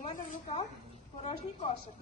У мене в руках порожній кошик.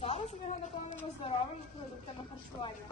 Зараз ми його наповнимо здоровими продуктами харчування.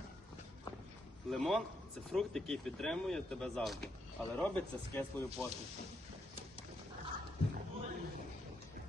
Лимон це фрукт, який підтримує тебе завжди, але робить це з кислою посмішкою.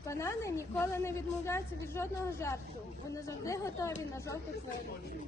Банани ніколи не відмовляються від жодного жертву. Вони завжди готові на жовту хвилю.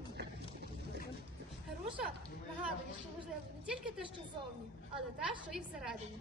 Груша нагадує, що важливо не тільки те, що зовні, але те, що і всередині.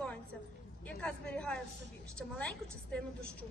Сонця, яка зберігає в собі ще маленьку частину дощу.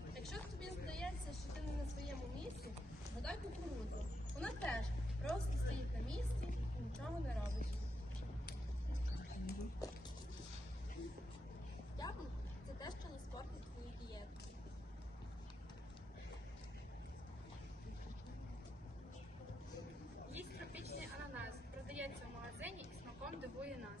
І дивує нас.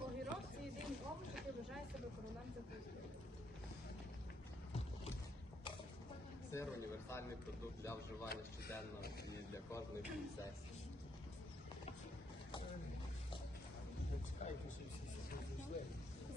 Огірок це єдиний овоч, який вважає себе королем закуски. Сир універсальний продукт для вживання щоденно і для кожної сесії.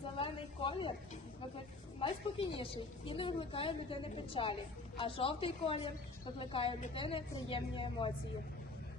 Зелений колір найспокійніший і не викликає людини печалі, а жовтий колір викликає людини приємні емоції.